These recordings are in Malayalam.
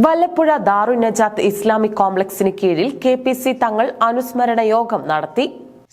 വല്ലപ്പുഴ ദാറുനജാത്ത് ഇസ്ലാമിക് കോംപ്ലക്സിന് കീഴിൽ കെ പി സി തങ്ങൾ അനുസ്മരണ യോഗം നടത്തി.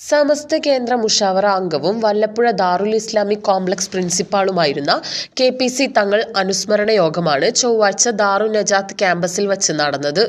സമസ്ത കേന്ദ്ര മുഷാവറ അംഗവും വല്ലപ്പുഴ ദാറുൽ ഇസ്ലാമിക് കോംപ്ലക്സ് പ്രിൻസിപ്പാളുമായിരുന്ന കെ പി സി തങ്ങൾ അനുസ്മരണ യോഗമാണ് ചൊവ്വാഴ്ച ദാറു നജാത്ത് ക്യാമ്പസിൽ വച്ച് നടന്നത്.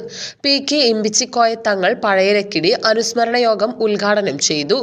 പി കെ ഇമ്പിച്ചിക്കോയ തങ്ങൾ പഴയരക്കിടി അനുസ്മരണ യോഗം ഉദ്ഘാടനം ചെയ്തു.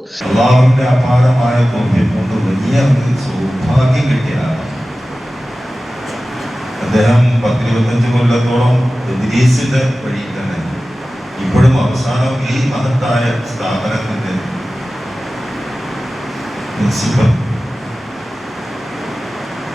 അദ്ദേഹം പത്തിരുപത്തഞ്ച് കൊല്ലത്തോളം വഴിയിൽ തന്നെ. ഇപ്പോഴും അവസാനം ഈ മഹത്തായ സ്ഥാപനത്തിന്റെ പ്രിൻസിപ്പൽ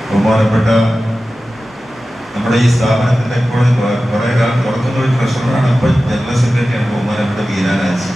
ബഹുമാനപ്പെട്ട നമ്മുടെ ഈ സ്ഥാപനത്തിന്റെ എപ്പോഴും കുറെ കാലം തുറക്കുന്ന ഒരു പ്രശ്നമാണ്. ഇപ്പോൾ ജനറൽ സെക്രട്ടറിയാണ് ബഹുമാനപ്പെട്ട വീരാരാജ്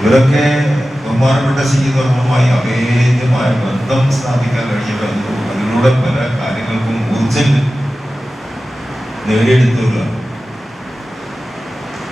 ഇവരൊക്കെ ബഹുമാനപ്പെട്ട സീതർമ്മമായി അഭേദ്യമായ ബന്ധം സ്ഥാപിക്കാൻ കഴിയുക അതിലൂടെ പല കാര്യങ്ങൾക്കും ഊർജം നേടിയെടുത്തവരാണ്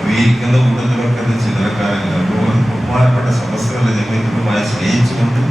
വീരിക്കുന്ന കൂടുതലൊക്കെ ചില്ലറക്കാരല്ല ബഹുമാനപ്പെട്ട സമസ്തകളുടെ ജനകീയമായി സ്നേഹിച്ചുകൊണ്ടും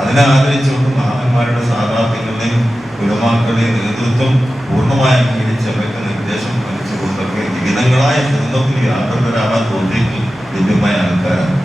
അതിനെ ആദരിച്ചുകൊണ്ടും മഹാന്മാരുടെ സാധാർത്ഥ്യങ്ങളുടെയും ഉലമാക്കളുടെയും നേതൃത്വം പൂർണമായി അംഗീകരിച്ച് അവർക്ക് നിർദ്ദേശം പാലിച്ചുകൊണ്ടൊക്കെ വിവിധങ്ങളായ കുടുംബത്തിൽ വ്യാപൃതരാവാൻ തോന്നിയിട്ട് ലഭ്യമായ ആൾക്കാരാണ്.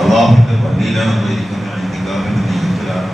അള്ളാഹുവിന്റെ പള്ളിയിലാണ് ഇന്ത്യക്കാരന്റെ നിയമത്തിലാണ് പരിശുദ്ധ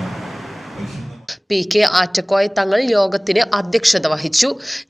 പി കെ ആറ്റക്കോയ തങ്ങൾ യോഗത്തിന് അധ്യക്ഷത വഹിച്ചു.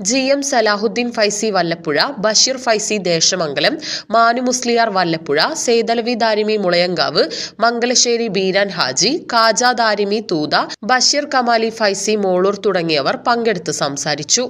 ജി എം സലാഹുദ്ദീൻ ഫൈസി വല്ലപ്പുഴ ബഷീർ ഫൈസി ദേശമംഗലം മാനു മുസ്ലിയാർ വല്ലപ്പുഴ സേതലവി ദാരിമി മുളയങ്കാവ് മംഗലശ്ശേരി ബീരാൻ ഹാജി കാജ ദാരിമി തൂത ബഷീർ കമാലി ഫൈസി മോളൂർ തുടങ്ങിയവർ പങ്കെടുത്ത് സംസാരിച്ചു.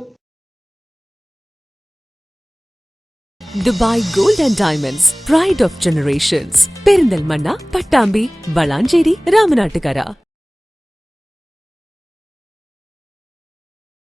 Dubai gold and diamonds pride of generations Perinthalmanna Pattambi Valanchery Ramanattukara.